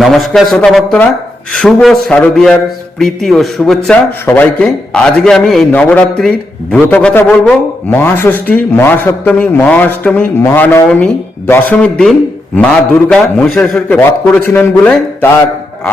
নমস্কার শ্রোতা ভক্তরা, শুভ শারদীয়ার প্রীতি ও শুভেচ্ছা সবাইকে। আজকে আমি এই নবরাত্রির ব্রত কথা বলব। মহাষষ্ঠী, মহাসপ্তমী, মহাষ্টমী, মহানবমী, দশমীর দিন মা দুর্গা মহিষাসুরকে বধ করেছিলেন বলে তার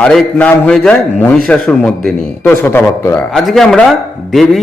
আরেক নাম হয়ে যায় মহিষাসুর মধ্যে নিয়ে। তো শ্রোতা ভক্তরা, আজকে আমরা দেবী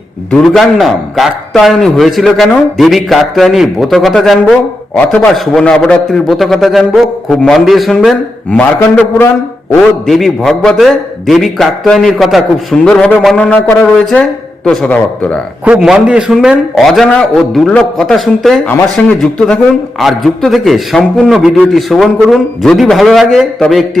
দুর্গার নাম কাত্তায়নী হয়েছিল কেন? দেবী কাত্তায়নীর ব্রত কথা জানব। অথবা সুবর্ণ নবরাত্রির ব্রত কথা জানব, খুব মন দিয়ে শুনবেন। মার্কণ্ড পুরাণ ও দেবী ভগবতে দেবী কাত্তায়নীর কথা খুব সুন্দরভাবে বর্ণনা করা রয়েছে। তো শ্রোতা ভক্তরা খুব মন দিয়ে শুনবেন, অজানা ও দুর্লভ কথা শুনতে আমার সঙ্গে যুক্ত থাকুন আর যুক্ত থেকে সম্পূর্ণ ভিডিওটি শ্রবণ করুন। যদি ভালো লাগে, তবে একটি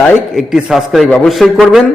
লাইক, একটি সাবস্ক্রাইব অবশ্যই করবেন।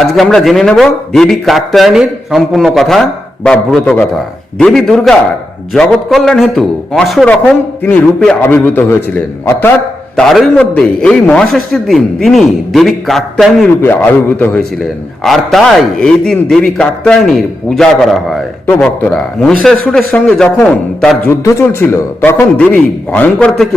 আজকে আমরা জেনে নেব দেবী কাত্তায়নীর সম্পূর্ণ কথা বা ব্রত কথা দেবী দুর্গার জগৎ কল্যাণ হেতু পাঁচশো রকম তিনি রূপে আবির্ভূত হয়েছিলেন। অর্থাৎ তারই মধ্যে এই মহাষষ্ঠীর দিন তিনি দেবী কাত্তায়নী রূপে আবির্ভূত হয়েছিলেন। আর তাই এই দিন দেবী কাত্তায়নীর পূজা করা হয়। তো ভক্তরা, মহিষাসুরের সঙ্গে যখন তার যুদ্ধ চলছিল, তখন দেবী ভয়ঙ্কর থেকে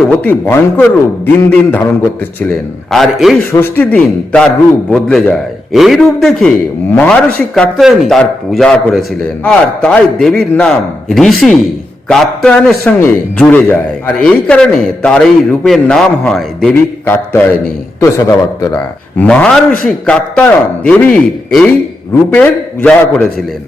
অতি ভয়ঙ্কর রূপ দিন দিন ধারণ করতেছিলেন। আর এই ষষ্ঠী দিন তার রূপ বদলে যায়। এই রূপ দেখে মহর্ষি কাত্তায়নী তার পূজা করেছিলেন। আর তাই দেবীর নাম ঋষি কাত্তায়নের সঙ্গে জুড়ে যায়। আর এই কারণে তার এই রূপের নাম হয় দেবী কাত্তায়নী তো সদাভক্তরা, মহাঋষি কাত্তায়ন দেবীর এই রূপের পূজা করেছিলেন।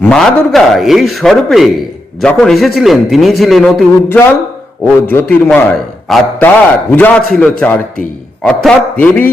মা দুর্গা এই স্বরূপে যখন এসেছিলেন, তিনি ছিলেন অতি উজ্জ্বল ও জ্যোতির্ময়। আর তার পূজা ছিল চারটি। অর্থাৎ দেবী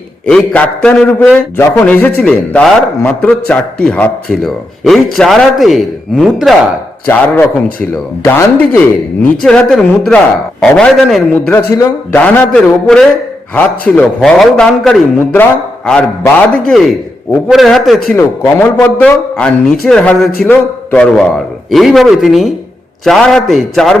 এই কাত্তায়নী রূপে যখন এসেছিলেন, তার মাত্র চারটি হাত ছিল। এই চার হাতের মুদ্রা চার রকম ছিল। ডান দিকের নিচের হাতের মুদ্রা অভয়দানের মুদ্রা ছিল। ডান হাতের ওপরে হাত ছিল ফল দানকারী মুদ্রা আর বাঁ দিকের ওপরের হাতে ছিল কমলপদ্ম আর নিচের হাতে ছিল তরোয়াল। এইভাবে তিনি চার হাতে চার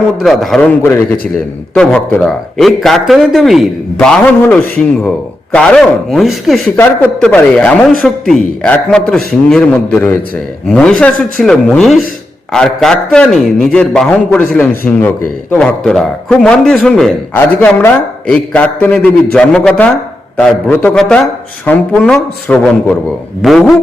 মুদ্রা ধারণ করে রেখেছিলেন। তো ভক্তরা, এই কাত্তায়নী দেবীর বাহন হলো সিংহ। কারণ মহিষকে শিকার করতে পারে এমন শক্তি একমাত্র সিংহের মধ্যে রয়েছে। মহিষাসুর ছিল মহিষ আর কাকতায়নী নিজের বাহন করেছিলেন সিংহকে। তো ভক্তরা, খুব মন দিয়ে শুনবেন। আজকে আমরা এই কাকতায়নী দেবীর জন্মকথা, তার ব্রত কথা সম্পূর্ণ শ্রবণ করব। বহু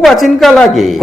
প্রাচীনকাল আগে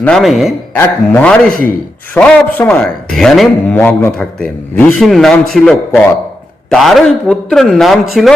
নামে এক মহারিষি সব সময় ধ্যানে মগ্ন থাকতেন। ঋষির নাম ছিল কত, তারই পুত্রের নাম ছিল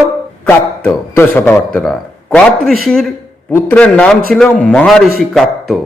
কাত্ত। তো শতভক্তরা কত ঋষির পুত্রের নাম ছিল মহারিষি কাত্ত।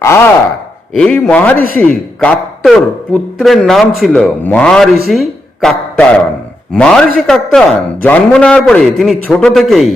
আর এই মহারিষির কাত্তর পুত্রের নাম ছিল মহারিষি কাত্তায়ন। মহারিষি কাত্তায়ন জন্ম নেওয়ার পরে তিনি ছোট থেকেই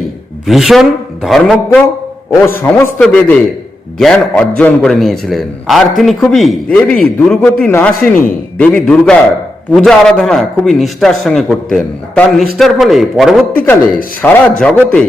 ভীষণ ধর্মজ্ঞ ও সমস্ত বেদে জ্ঞান অর্জন করে নিয়েছিলেন। আর তিনি খুবই দেবী দুর্গতি নাশিনী, দেবী দুর্গার পূজা আরাধনা খুবই নিষ্ঠার সঙ্গে করতেন। তার নিষ্ঠার ফলে পরবর্তীকালে সারা জগতে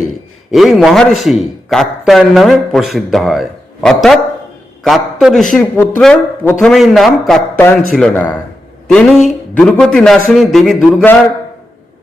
এই মহারিষি কাত্তায়ন নামে প্রসিদ্ধ হয়। অর্থাৎ কাত্ত ঋষির পুত্র প্রথমেই নাম কাত্তায়ন ছিল না। তিনি দুর্গতি নাশিনী দেবী দুর্গার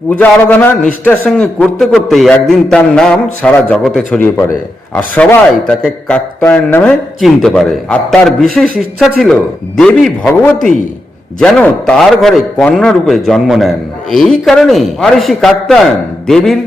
পূজা আরাধনা নিষ্ঠার সঙ্গে করতে করতেই একদিন তার নাম সারা জগতে ছড়িয়ে পড়ে আর সবাই তাকে কাত্তায়ন নামে চিনতে পারে। আর তার বিশেষ ইচ্ছা ছিল দেবী ভগবতী যেন তার ঘরে কন্যা রূপে জন্ম নেন। এই কারণেই মহর্ষি কাত্তায়ন দেবীর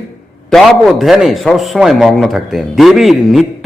তপ ও ধ্যানে সবসময় মগ্ন থাকতেন। দেবীর নিত্য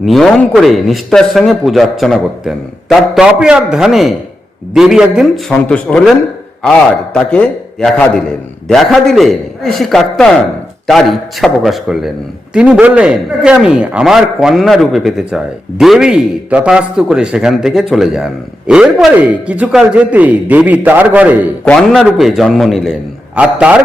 নিয়ম করে নিষ্ঠার সঙ্গে পূজা অর্চনা করতেন। তার তপে আর ধ্যানে দেবী একদিন সন্তুষ্ট হলেন আর তাকে দেখা দিলেন। দেখা দিলে ঋষি কাত্তান তার ইচ্ছা প্রকাশ করলেন। তিনি বললেন তাকে আমি আমার কন্যা রূপে পেতে চাই। দেবী তথাস্তু করে সেখান থেকে চলে যান। এরপরে কিছুকাল যেতেই দেবী তার ঘরে কন্যা রূপে জন্ম নিলেন। আর তার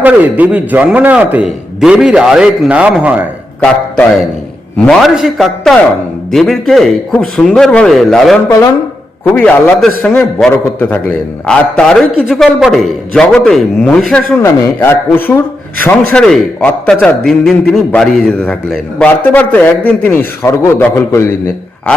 ঘরে দেবীর জন্ম নেওয়াতে দেবীর আরেক নাম হয় কাত্তায়নী মহর্ষি কাত্তায়ন দেবীরকে খুব সুন্দরভাবে লালন পালন খুবই আহ্লাদের সঙ্গে বড় করতে থাকলেন। আর তারই কিছুকাল পরে জগতে মহিষাসুর নামে এক অসুর সংসারে অত্যাচার দিন দিন তিনি বাড়িয়ে যেতে থাকলেন। বাড়তে বাড়তে একদিন তিনি স্বর্গ দখল করলেন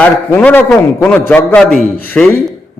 আর কোন রকম কোন যজ্ঞাদি সেই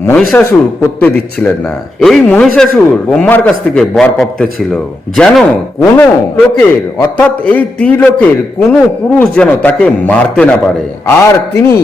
মহিষাসুর করতে দিচ্ছিলেন না। এই মহিষাসুর ব্রহ্মার কাছ থেকে বর প্রাপ্ত ছিল। যেন কোন লোকের, অর্থাৎ এই ত্রিলোকের কোন পুরুষ যেন তাকে মারতে না পারে। আর তিনি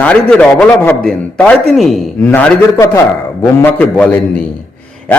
নারীদের অবলা ভাবতেন তাই তিনি নারীদের কথা ব্রহ্মাকে বলেননি।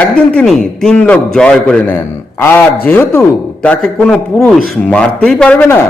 একদিন তিনি তিন লোক জয় করে নেন। আর যেহেতু তাকে কোনো পুরুষ মারতেই পারবে না,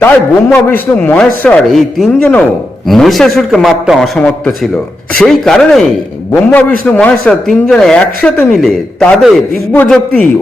তাই ব্রহ্মা, বিষ্ণু, মহেশ্বর এই তিনজনও মহিষাসুরকে মারতে অসমর্থ ছিল। সেই কারণেই ব্রহ্মা, বিষ্ণু, মহেশ্বর তিনজনে একসাথে মিলে তাদের দিব্য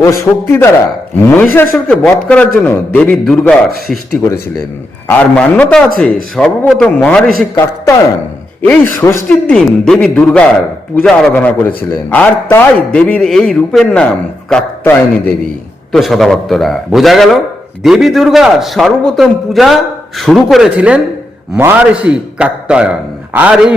ও শক্তি দ্বারা মহিষাসুরকে বধ করার জন্য দেবী দুর্গার সৃষ্টি করেছিলেন। আর মান্যতা আছে সর্বপ্রথম মহারিষি কাত্তায়ন এই ষষ্ঠীর দিন দেবী দুর্গার পূজা আরাধনা করেছিলেন। আর তাই দেবীর এই রূপের নাম কাত্তায়নী দেবী। তো সদাভক্তরা, বোঝা গেল, দেবী দুর্গার সর্বপ্রথম পূজা শুরু করেছিলেন মহারিষি কাত্তায়ন আর এই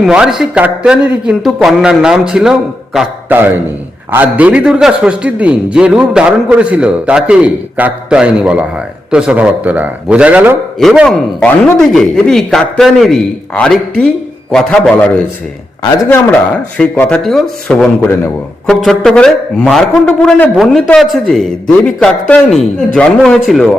মহারিষি কাত্তায়নেরই কিন্তু কন্যার নাম ছিল কাত্তায়নী আর দেবী দুর্গা ষষ্ঠীর দিন যে রূপ ধারণ করেছিল, তাকে কাত্তায়নী বলা হয়। তো শতভক্তরা বোঝা গেল? এবং অন্যদিকে দেবী কাত্তায়নেরই আরেকটি কথা বলা রয়েছে। আজকে আমরা সেই কথাটিও শ্রবণ করে নেব। খুব ছোট্ট করে মার্কণ্ড পুরাণে বর্ণিত আছে যে, দেবী কাত্তায়নী জন্ম হয়েছিল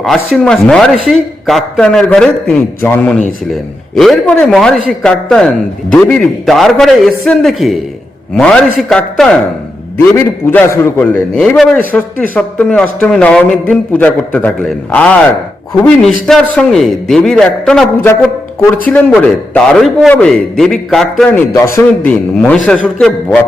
আশ্বিন মাস। মহারিষি কাত্তায়নের ঘরে তিনি জন্ম নিয়েছিলেন। এরপরে মহারিষি কাত্তায়ন দেবীর তার ঘরে এসছেন দেখে মহারিষি কাত্তায়ন দেবীর পূজা শুরু করলেন। এইভাবে ষষ্ঠী, সপ্তমী, অষ্টমী, নবমীর দিন পূজা করতে থাকলেন। আর খুবই নিষ্ঠার সঙ্গে দেবীর একটানা পূজা কর- করছিলেন বলে তারই প্রভাবে দেবী কাত্যায়নী দশমীর দিন মহিষাসুরকে বধ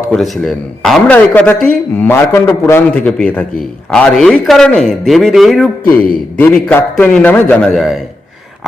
করেছিলেন। আমরা এই কথাটি মার্কণ্ড পুরাণ থেকে পেয়ে থাকি। আর এই কারণে দেবীর এই রূপকে দেবী কাত্যায়নী নামে জানা যায়।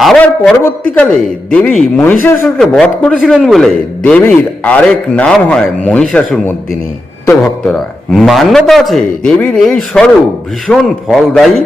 আবার পরবর্তীকালে দেবী মহিষাসুরকে বধ করেছিলেন বলে দেবীর আরেক নাম হয় মহিষাসুর মর্দিনী। তো ভক্তরা, মান্যতা আছে দেবীর এই স্বরূপ ভীষণ ফলদায়ী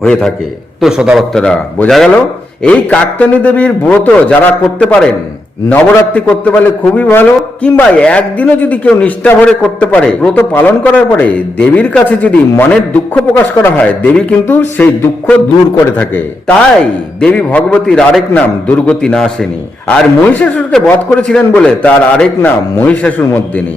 হয়ে থাকে। তো শ্রোতাভক্তরা বোঝা গেল এই কাকতনী দেবীর ব্রত যারা করতে পারেন নবরাত্রি করতে পারলে খুবই ভালো, কিংবা একদিনও যদি কেউ নিষ্ঠা ভরে করতে পারে, ব্রত পালন করার পরে দেবীর কাছে যদি মনের দুঃখ প্রকাশ করা হয়, দেবী কিন্তু সেই দুঃখ দূর করে থাকে। তাই দেবী ভগবতীর আরেক নাম দুর্গতি না আসেনি আর মহিষাসুরকে বধ করেছিলেন বলে তার আরেক নাম মহিষাসুর মর্দিনী।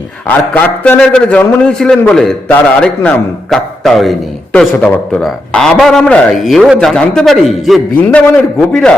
আর কাত্তায়নের কাছে জন্ম নিয়েছিলেন বলে তার আরেক নাম কাত্তায়নী তো শ্রোতাভক্তরা আবার আমরা এও জানতে পারি যে বৃন্দাবনের গোপীরা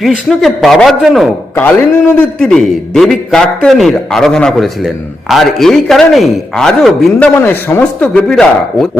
কৃষ্ণকে পাওয়ার জন্য কালিনী নদীর তীরে দেবী কাত্যায়নীর আরাধনা করেছিলেন। আর এই কারণেই আজও বৃন্দাবনের সমস্ত গোপীরা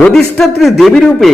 অধিষ্ঠাত্রী দেবী রূপে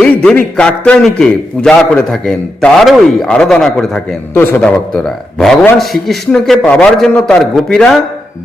এই দেবী কাত্যায়নীকে পূজা করে থাকেন, তারই আরাধনা করে থাকেন। তো শ্রোতা ভক্তরা, ভগবান শ্রীকৃষ্ণকে পাওয়ার জন্য তার গোপীরা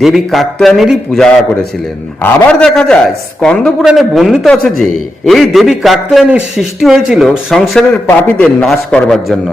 দেবী কাত্যায়নেরই পূজা করেছিলেন। আবার দেখা যায় স্কন্দ পুরাণে বর্ণিত আছে যে, এই দেবী কাত্যায়নীর সৃষ্টি হয়েছিল সংসারের পাপীদের নাশ করবার জন্য।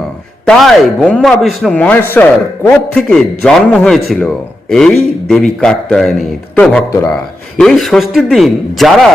তাই ব্রহ্মা, বিষ্ণু, মহেশ্বর থেকে জন্ম হয়েছিল? এই দেবী কাত্যায়নীর তো ভক্তরা, এই ষষ্ঠীর দিন যারা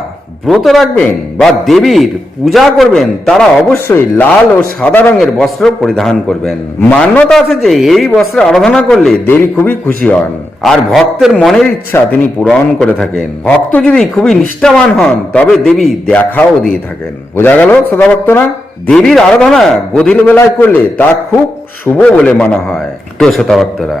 ব্রত রাখবেন বা দেবীর পূজা করবেন, তারা অবশ্যই লাল ও সাদা রঙের বস্ত্র পরিধান করবেন। মান্যতা আছে যে এই বস্ত্রে আরাধনা করলে দেবী খুবই খুশি হন, আর ভক্তের মনের ইচ্ছা তিনি পূরণ করে থাকেন। ভক্ত যদি খুবই নিষ্ঠাবান হন, তবে দেবী দেখাও দিয়ে থাকেন। বোঝা গেল সদা ভক্তরা? দেবীর আরাধনা গদিল বেলায় করলে তা খুব শুভ বলে মানা হয়। তো শ্রোতা ভক্তরা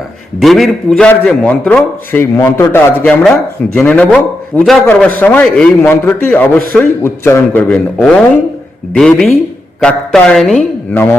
দেবীর পূজার যে মন্ত্র, সেই মন্ত্রটা আজকে আমরা জেনে নেব। পূজা করবার সময় এই মন্ত্রটি অবশ্যই উচ্চারণ করবেন। ওম দেবী কাত্তায়নী নম।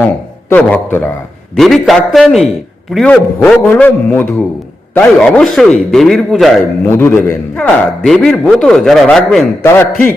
তো ভক্তরা, দেবী কাত্তায়নী প্রিয় ভোগ হলো মধু। তাই অবশ্যই দেবীর পূজায় মধু দেবেন। হ্যাঁ দেবীর ব্রত যারা রাখবেন, তারা ঠিক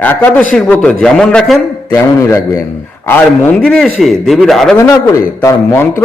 একাদশীর ব্রত যেমন রাখেন, তেমনই রাখবেন। আর মন্দিরে এসে দেবীর আরাধনা করে তার মন্ত্র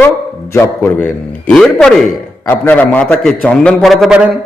জপ করবেন। এরপরে আপনারা মাতাকে চন্দন পড়াতে পারেন,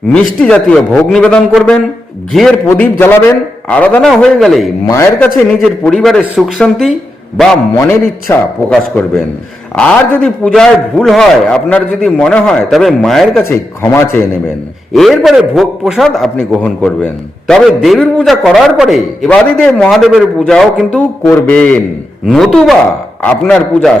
মিষ্টি জাতীয় ভোগ নিবেদন করবেন, ঘিয়ের প্রদীপ জ্বালাবেন, আরাধনা হয়ে গেলে মায়ের কাছে নিজের পরিবারের সুখ শান্তি বা মনের ইচ্ছা প্রকাশ করবেন। আর যদি পূজায় ভুল হয়, আপনার যদি মনে হয়, তবে মায়ের কাছে ক্ষমা চেয়ে নেবেন। এরপরে ভোগ প্রসাদ আপনি গ্রহণ করবেন। তবে দেবীর পূজা করার পরে এবাদিদেব মহাদেবের পূজাও কিন্তু করবেন। নতুবা আপনার পূজা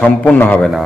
সম্পূর্ণ হবে না।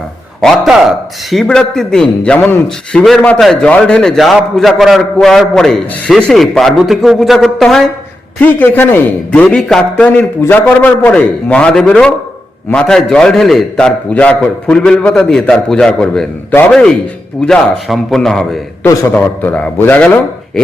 অর্থাৎ শিবরাত্রির দিন যেমন শিবের মাথায় জল ঢেলে যা পূজা করার করার পরে শেষে পার্বতীকেও পূজা করতে হয়, ঠিক এখানে দেবী কাত্যায়নীর পূজা করবার পরে মহাদেবেরও মাথায় জল ঢেলে তার পূজা ফুল বেলপাতা দিয়ে তার পূজা করবেন। তবেই পূজা সম্পন্ন হবে। তো শতভক্তরা, বোঝা গেল?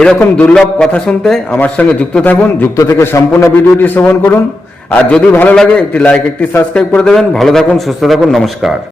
এরকম দুর্লভ কথা শুনতে আমার সঙ্গে যুক্ত থাকুন, যুক্ত থেকে সম্পূর্ণ ভিডিওটি শ্রবণ করুন। আর যদি ভালো লাগে, একটি লাইক একটি সাবস্ক্রাইব করে দেবেন। ভালো থাকুন, সুস্থ থাকুন, নমস্কার।